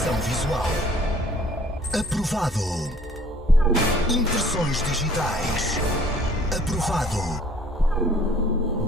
Comunicação visual. Aprovado. Impressões digitais. Aprovado.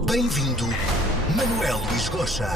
Bem-vindo, Manuel Luís Gocha.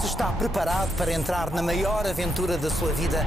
Se está preparado para entrar na maior aventura da sua vida,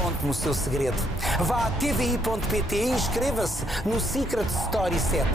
conte-me o seu segredo. Vá a tvi.pt e inscreva-se no Secret Story 7.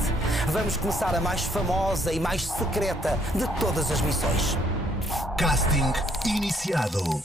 Vamos começar a mais famosa e mais secreta de todas as missões. Casting iniciado.